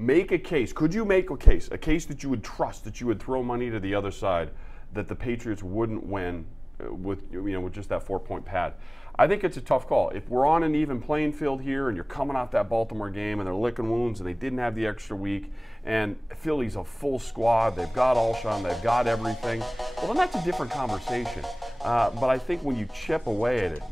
make a case. Could you make a case, a case that you would trust, that you would throw money to the other side, that the Patriots wouldn't win uh, with you know with just that four point pad? I think it's a tough call. If we're on an even playing field here, and you're coming off that Baltimore game, and they're licking wounds, and they didn't have the extra week, and Philly's a full squad, they've got Alshon, they've got everything. Well, then that's a different conversation. Uh, but I think when you chip away at it,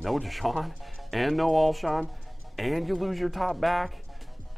no DeSean and no Alshon, and you lose your top back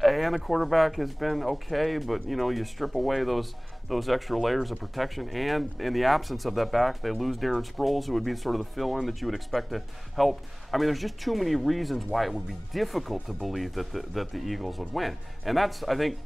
and the quarterback has been okay, but you know you strip away those those extra layers of protection, and in the absence of that back, they lose Darren Sproles, who would be sort of the fill-in that you would expect to help. I mean, there's just too many reasons why it would be difficult to believe that the, that the Eagles would win, and that's I think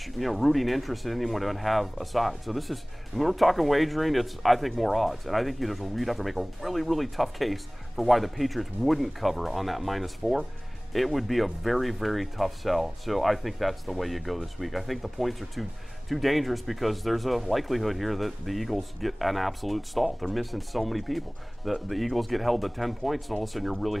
you know rooting interest in anyone to have aside. So this is when we're talking wagering, it's I think more odds, and I think you'd have to make a really really tough case for why the Patriots wouldn't cover on that minus four it would be a very, very tough sell. So I think that's the way you go this week. I think the points are too too dangerous because there's a likelihood here that the Eagles get an absolute stall. They're missing so many people. The the Eagles get held to 10 points, and all of a sudden you're really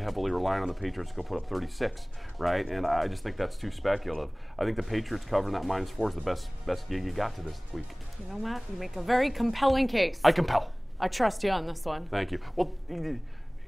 heavily relying on the Patriots to go put up 36, right? And I just think that's too speculative. I think the Patriots covering that minus four is the best best gig you got to this week. You know, Matt, you make a very compelling case. I compel. I trust you on this one. Thank you. Well.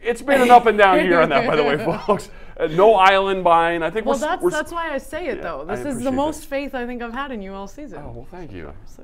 It's been an up and down year on that, by the way, folks. Uh, no island buying. I think well, we're, that's we're, that's why I say it yeah, though. This I is the most that. faith I think I've had in you all season. Oh well, thank you. So,